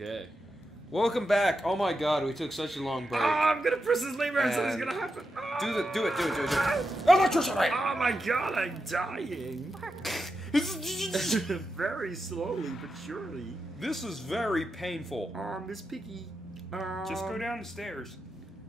Okay. Welcome back. Oh my god, we took such a long break. Oh, I'm gonna press this lever and something's gonna happen. Do the, do it, do it, do it, do Ah! it. Electricity! Oh my god, I'm dying. Very slowly but surely. this is very painful. Oh, Miss Piggy. Um, Just go down the stairs.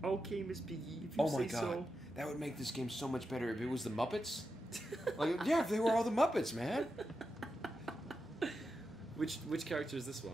Okay, Miss Piggy, if you Oh say my god, so. that would make this game so much better if it was the Muppets. Like, yeah, if they were all the Muppets, man. Which which character is this one?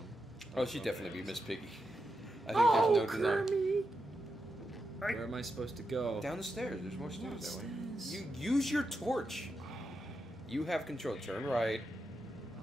Oh, she'd definitely be Miss Piggy. I think Oh, there's no denying. Kermit. Where am I supposed to go? Down the stairs. There's more stairs What that way. stairs? You use your torch. You have control. Turn right.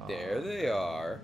There ah. they are.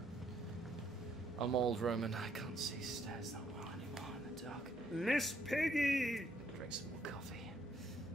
I'm old Roman. I can't see stairs that well anymore in the dark. Miss Piggy! Drink some more coffee.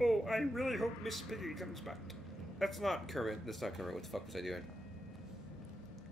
Oh, I really hope Miss Piggy comes back. That's not Kermit. That's not Kermit. What the fuck was I doing?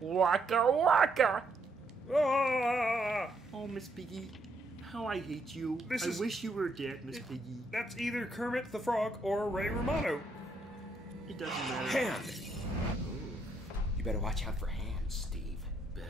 Waka waka! Ah! Oh, Miss Piggy, how I hate you. This I is- wish you were dead, Miss Piggy. That's either Kermit the Frog or Ray Romano. It doesn't matter. Hand. You better watch out for hands, Steve. Better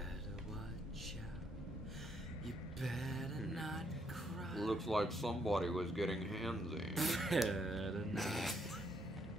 watch out. You better not cry. Looks like somebody was getting handsy. Better not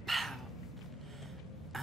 pout. I'm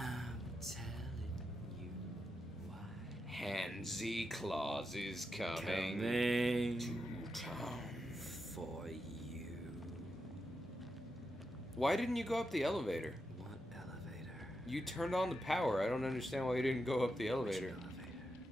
telling you why. Claus is coming, Coming to town. for you. Why didn't you go up the elevator? What elevator? You turned on the power. I don't understand why you didn't go up the elevator. elevator?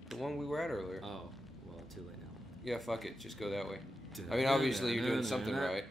The one we were at earlier. Oh, well, too late now. Yeah, fuck it. Just go that way. I mean, obviously you're doing something right.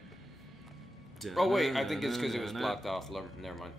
Oh wait, I think it's because it was blocked off. Never mind.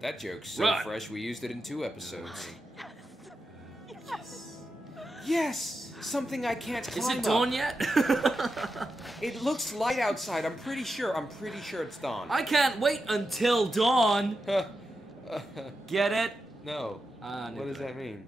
That joke's so Run. fresh we used it in two episodes. Yes, Yes! something I can't Is climb it up. dawn yet? It looks light outside. I'm pretty sure. I'm pretty sure it's dawn. I can't wait until dawn. Get it? no. Ah, What does that mean?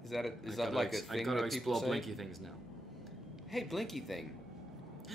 Yeah. Is that a, is that gotta like a thing I gotta that people explore say? blinky things now. Hey, blinky thing.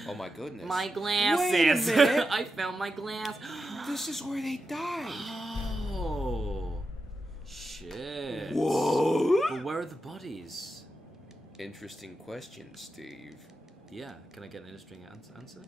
Oh my goodness. My Wait a minute. I found my glass. This is where they died. Oh. Shit. What? But where are the bodies? Interesting question, Steve. Yeah. Can I get an interesting ans- answer?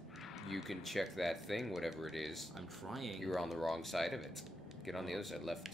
You can check that thing, whatever it is. I'm trying. You were on the wrong side of it. Get on the oh. other side. Left.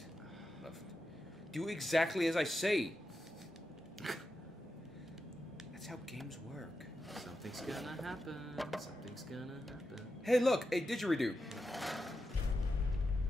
Left. Do exactly as I say. That's how games work. Something's gonna happen. Something's gonna happen. Hey, look, a didgeridoo.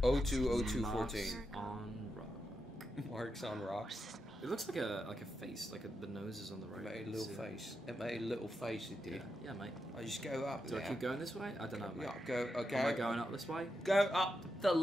020214. Marks on rock. Marks on rocks. It looks like a like a face, like a, the nose is on the It right. made a little face. It made a little face, it Yeah, did. yeah, mate. I just go up Do there. I keep going this way? I don't know, mate. Yeah, go, uh, go, Am I going up this way? go up the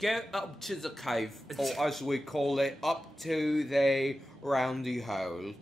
go up to the cave, or as we call it, up to the roundy hole,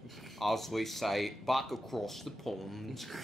as we say, back across the pond.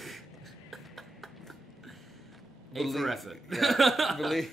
Aim for Believe- effort. Yeah, believe.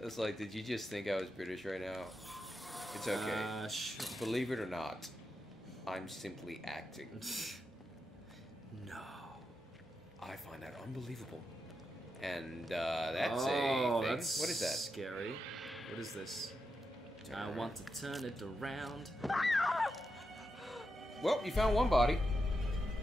It's like, did you just think I was British right now? It's okay. Uh, sh- Believe it or not, I'm simply acting. no. I find that unbelievable. And uh, that's oh, a thing. that's What is that? Scary. What is this? I Turn. want to turn it around. Well, you found one body.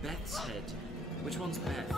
Beth's head. Which one's Beth?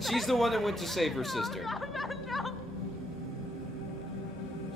She's the one that went to save her sister.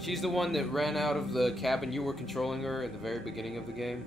She's the one that ran out of the cabin. You were controlling her at the very beginning of the game.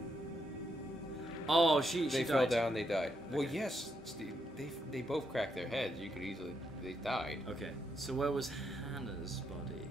Oh, she. They she fell died. down. They died. Well, yes, Steve. They they both cracked their heads. You could easily. They died. Okay, so where was Hannah's body?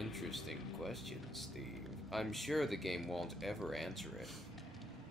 Interesting question, Steve. I'm sure the game won't ever answer it.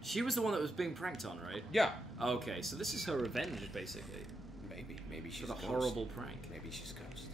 She was the one that was being pranked on, right? Yeah. Okay, so this is her revenge, basically, Maybe. Maybe she's for the a ghost. horrible prank. Maybe she's ghost.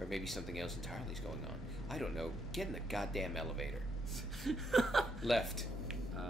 Or maybe something else entirely is going on. I don't know. Get in the goddamn elevator. Left. uh,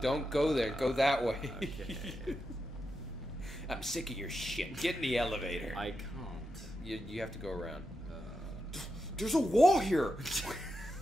Don't go there. Go that way. Okay. I'm sick of your shit. Get in the elevator. I can't. You, you have to go around. Uh, There's a wall here.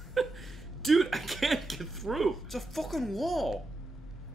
Dude, I can't get through. It's a fucking wall.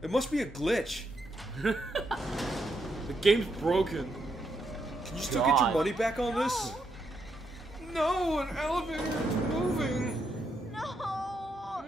It must be a glitch. The game's broken. Can you still get your money back on this? No, an elevator is moving. No.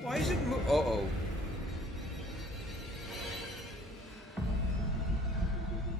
Why is it mo- Uh oh.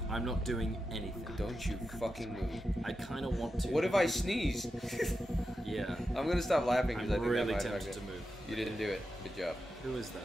I'm not doing anything. Don't you fucking move. I kind of want to. What if I sneeze? Yeah. I'm gonna stop laughing because I I'm think really that might tempted to move. You didn't do it. Good job. Who is that?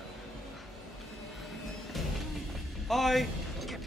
Hi.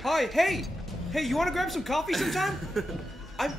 Hi. Hey. Hey, you want to grab some coffee sometime? I'm.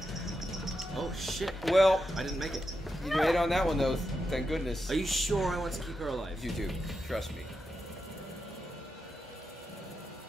Oh shit. Well, I didn't make it. you made it on that one though. Thank goodness. Are you sure I want to keep her alive? You do. Trust me.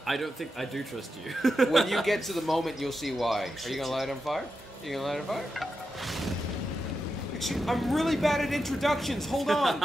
I don't think I do trust you. When you get to the moment, you'll see why. Oh, Are you gonna light on fire? Are you gonna light on fire? Excuse- I'm really bad at introductions. Hold on.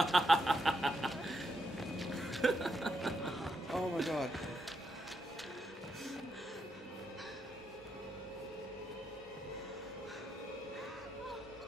oh my god.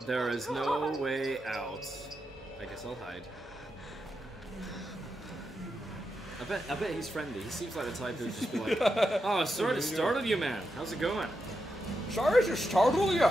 There is no way out. I guess I'll hide. I bet I bet he's friendly. He seems like the type who would just be like, "Oh, sorry to startle you, man. How's it going? Sorry to startle you.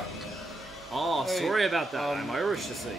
Oh, Hey, sorry about that. um, I'm Irish, you see."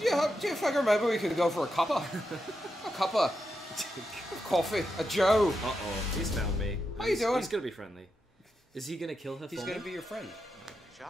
Do you, do you figure maybe we could go for a cuppa? a cuppa of coffee. A Joe. Uh oh, he's found me. How you He's- doing? He's gonna be friendly. Is he gonna kill her He's gonna me? be your friend.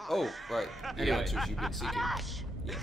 Oh, oh, right. The Anyway. answers you've been seeking. Yes.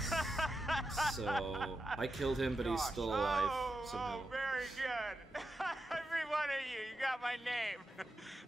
So I killed him, but he's still alive Oh, somehow. oh, very good. Every one of you, you got my name.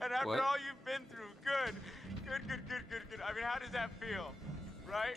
and after What? all you've been through, good. Good, good, good, good, good. I mean, how does that feel? Right?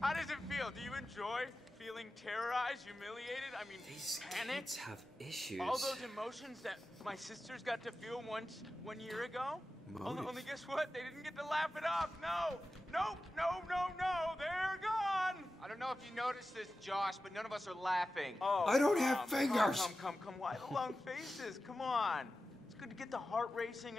How does it feel? Do you enjoy feeling terrorized, humiliated? I mean, These kids have issues. All those emotions that my sisters got to feel once one year ago? Only, only guess what? They didn't get to laugh it off. No! Nope! No, no, no! They're gone! I don't know if you noticed this, Josh, but none of us are laughing. Oh, I don't have fingers. Come, come, come, come. Why the long faces? Come on. It's good to get the heart racing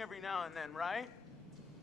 every now and then, right?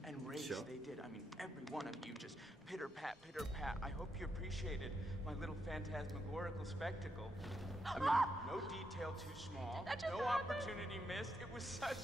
And race, Sure. they did. I mean, every one of you just pitter pat, pitter pat. I hope you appreciated my little phantasmagorical spectacle. I mean, no detail too small, That just no happened. opportunity missed. It was such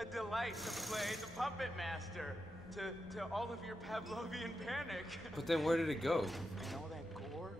a delight to play the puppet master to, to all of your Pavlovian panic. But then where did it go? And all that gore,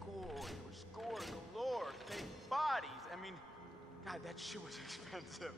gore, there was gore galore, fake bodies. I mean, God, that shit was expensive.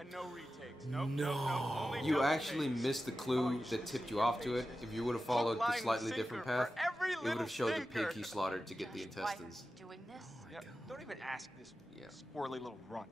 And no retakes. Nope, nope, nope. You double actually takes. missed the Oh, clue you that tipped you off to it. If you would have followed the slightly different path, it would have showed the pig he slaughtered to get the Josh, why intestines. you doing this? Yep. Don't even ask this Yeah. squirrely little runt.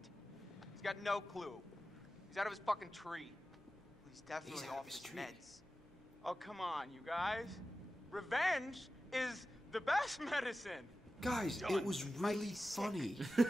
He's got no clue. He's out of his fucking tree. He's definitely He's off his his tree. meds. Oh, come on, you guys. Revenge is the best medicine. Guys, Done. it was really funny.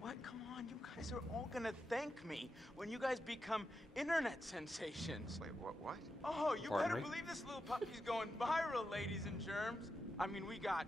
What? Come on, you guys are all gonna thank me when you guys become internet sensations. Wait, what? What? Oh, you Pardon better me? believe this little puppy's going viral, ladies and germs. I mean, we got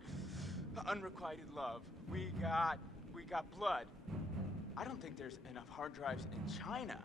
unrequited love. We got, we got blood. I don't think there's enough hard drives in China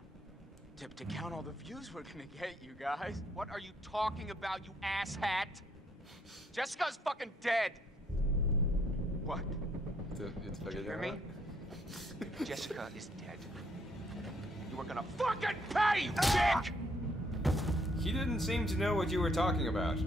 to, to count all the views we're gonna get, you guys. What are you talking about, you asshat? Jessica's fucking dead. What? Did you hear me? Jessica is dead. You are gonna fucking pay, you dick! He didn't seem to know what you were talking about.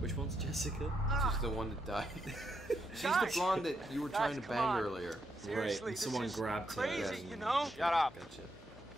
Which one's Jessica? Ah. She's the one that died. She's the blonde that you were trying Guys, to bang on. earlier. Seriously, and someone is grabbed her crazy, you know? Shut up. Gotcha.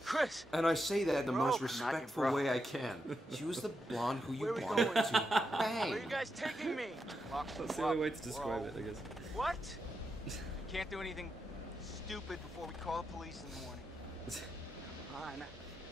Chris, And I say that in the Bro, most respectful way I can. She was the blonde who you Where we wanted going? to where are you guys taking me? Lock That's the only way to describe bro. it, I guess. What? Can't do anything stupid before we call the police in the morning. Come on.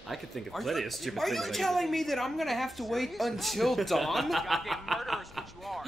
I could think of Are plenty you, of stupid are things. you I could telling me that I'm gonna have to wait until dawn? Goddamn murderers, what you are.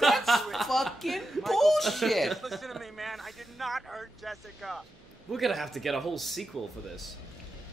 That's fucking bullshit. Listen to me, man. I did not hurt Jessica. We're gonna have to get a whole sequel for this.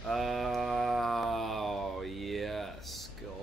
Oh yes, go.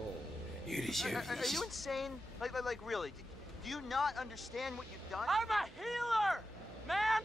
It is Are, are- are you insane? Like, like, like, really? Do- Do you not understand what you've done? I'm a healer, man.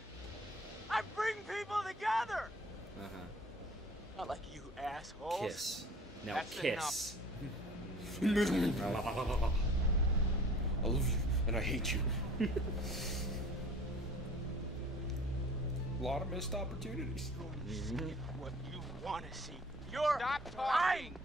I bring people together. Uh huh. Not like you assholes. Kiss. Now That's kiss. I love you, and I hate you. A lot of missed opportunities. what you want to see. You're Stop lying.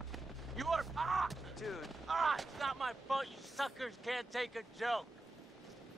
You are ah, Dude. ah. It's not my fault. You suckers can't take a joke.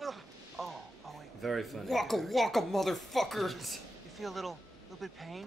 Oh, oh wait. Very funny. Waka waka, motherfuckers! You feel a little, little bit of pain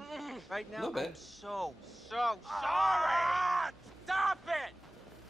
right now? Little bit. I'm so, so sorry. Ah, stop it!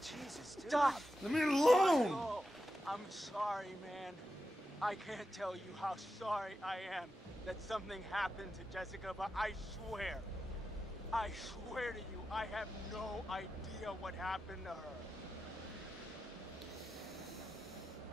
Jesus, dude. Stop. Leave me alone! Oh, I'm sorry, man. I can't tell you how sorry I am that something happened to Jessica, but I swear, I swear to you, I have no idea what happened to her.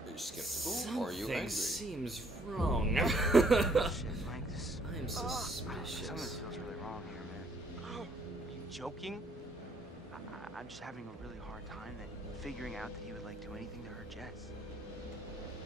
Are you skeptical or are you Something angry? seems wrong. Shit, Mike, this, I am something suspicious. feels really wrong here, man. Are you joking? I, I, I'm just having a really hard time that figuring out that you would like do anything to hurt Jess.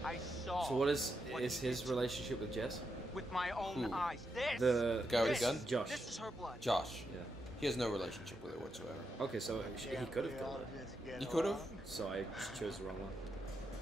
I saw. So what is what is his relationship with Jess? with my own Who? eyes? This. The The guy with this, the gun? Josh. This is her blood. Josh. Yeah. He has no relationship with her whatsoever. Okay, so he could have killed her. He could have, So I chose the wrong one.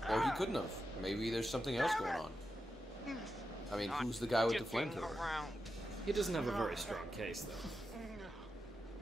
Or he couldn't have. Maybe there's something else going on. I mean, who's the guy with the flamethrower? He doesn't have a very strong case, though.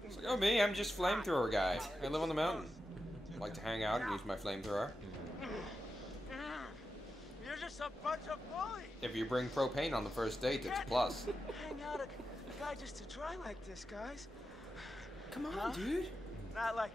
It's like, oh, me, I'm just flamethrower guy. I live on the mountain. I Like to hang out and use my flamethrower. You're just a bunch of bullies. If you bring propane on the first date, it's a plus. Hang out a, a guy just to try like this, guys. Come on, Huh? dude. Not like,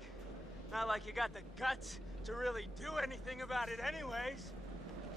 not like you got the guts to really do anything about it, anyways.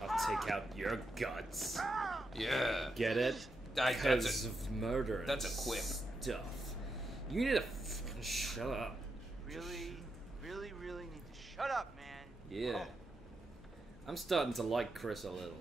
I'll take out your guts. Yeah. Get it? I- Because that's a- of murder. that's a quip. Stuff. You need to fucking shut up. Really, really, really need to shut up, man. Yeah. I'm starting to like Chris a little.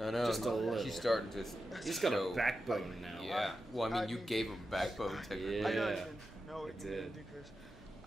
I know. Just a little. He's starting to. He's got show- a backbone now. Yeah. Well, I mean, you gave him backbone technically. Yeah. I don't even know what it you mean did.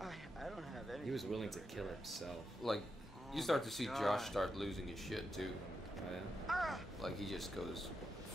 Because I, I don't have any. He was willing to kill himself. Like, you Oh start to see God. Josh start losing his shit too. Oh, yeah? Ah, Like he just goes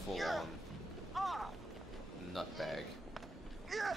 full Yeah. on nutbag. yeah,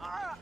ah.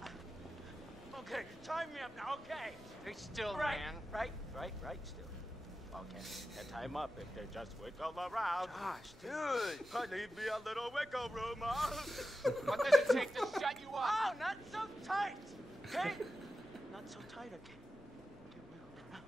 Okay, time me up now. Okay. Stay still, right, man. right, right, right. Still. Okay. Can tie 'em up if they just wiggle around. Gosh, dude. I need me a little wiggle room, huh? What does it take to shut you up? Oh, not so tight. Okay? not so tight, okay? Okay, wiggle around.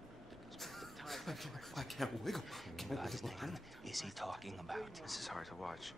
Just put the time. I can't wiggle. Can't wiggle. is he talking about? This is hard to watch.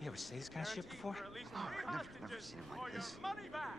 You ever see this kind of shit before? For at least Oh, three I've never, never seen him like this. money back.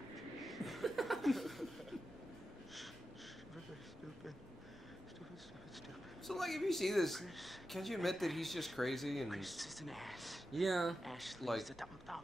stupid. Stupid, stupid, stupid. So like, if you see this, can't you admit that he's just crazy and Chris is an ass. Yeah. Ashley's Like- a dum dum.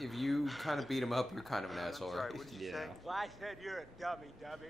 if you kind of beat him up, you're kind of an asshole, right? Yeah. Well, I said you're a dummy, dummy.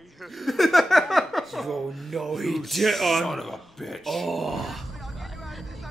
Oh no, he did. Son of a bitch. Oh.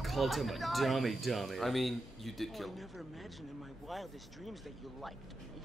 Called him a dummy, dummy. I mean, you did oh, kill him. I never imagined in my wildest dreams that you liked me.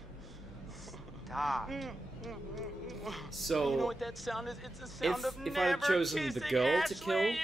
Stop. so. you know what that sound is? It's a sound If- of if I had chosen the kissing girl to kill, you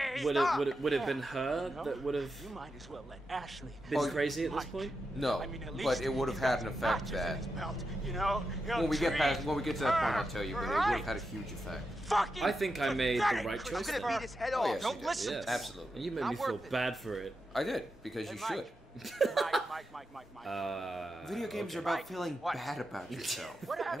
would it would it would have been Yeah. her No, that would have You might as well let Ashley. been Oh, crazy at this point? No, I mean, at but it would have had an effect notches that belt, you know. When we get treat past when we get to that point, I'll tell you. But it would have had a huge effect. Fucking I think I made the right choice I'm gonna there. beat his head Oh, off. yes, Don't did. listen. Yes. Absolutely. And you made Not me feel it. bad for it. I did because you should. Mike. Mike, Mike, Mike, Mike, Mike. Uh, Video games okay. are about Mike, feeling what? bad about yourself. What happened?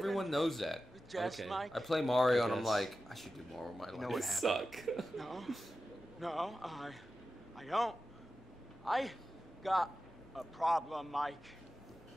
Everyone knows that. With Jess, Okay. Mike? I play Mario I and I'm like, I should do more with my life. know You what suck. No, no, I, I don't. I got a problem, Mike.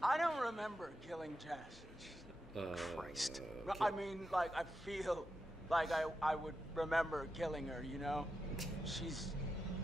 I don't remember killing Jess. Uh, Christ. No, I mean, like, I feel like I, I would remember killing her, you know? She's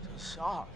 so soft.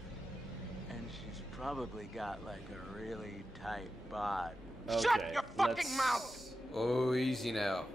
And she's probably got, like, a really tight bod. Okay, Shut your fucking let's- mouth! Oh, easy now.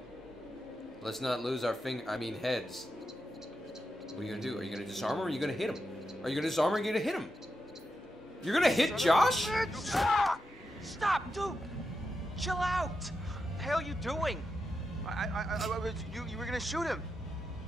Let's not lose our finger. I mean, heads. What are you gonna do? Are you gonna disarm him or are you gonna hit him? Are you gonna disarm him or are you gonna hit him? You're gonna hit Josh? Stop! Stop, dude! Chill out! What The hell are you doing? I, I, I, I you, you were gonna shoot him.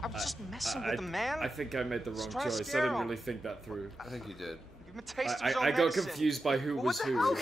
I was just messing I, with the man. I think I made the wrong choice. I didn't him. really think that through. I think you did. Give taste I, I, I got confused by who Well, was who. hell.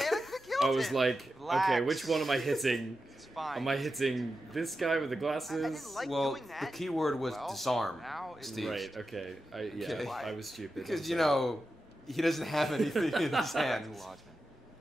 I I was him. like, Relax. okay, which one am I hitting? It's fine. Am I hitting this guy with the I glasses? didn't like Well, doing the that. key word was Well, disarm, Steve. Right. Okay. I yeah. Okay. I was stupid. Because you know, he doesn't have anything in his hand.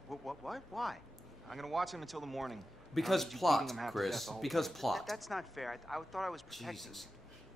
What? What? What? Why? I'm gonna watch him until the morning. Because I don't need you plot, beating him half to Chris. death the whole Because time. plot. That, that's not fair. I, I thought I was protecting. Jesus.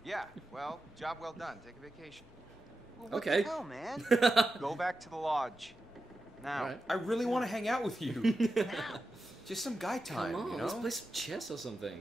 Yeah, well, job well done. Take a vacation. Well, what Okay. The hell, man. Go back to the lodge. Now. Alright. I really want to hang out with you. Just some guy time, Come on, you let's play some chess or something.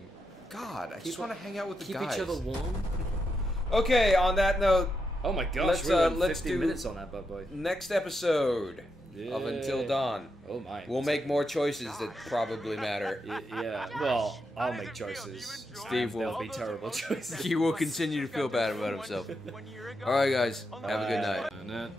God, I Keep just want to hang out with the Keep guys. each other warm. Okay, on that note, Oh my gosh, Let's, we uh, went let's 15 do- minutes on that bad boy. next episode of Until Dawn. Oh my. We'll make more choices that probably matter. Y- yeah, well, I'll make does it feel? Do you choices. Steve will. They'll be terrible choices. He will continue to feel bad about himself. One year ago? All right, guys. Have a good night. night.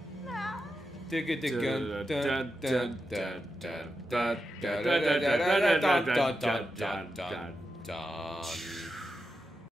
Dun.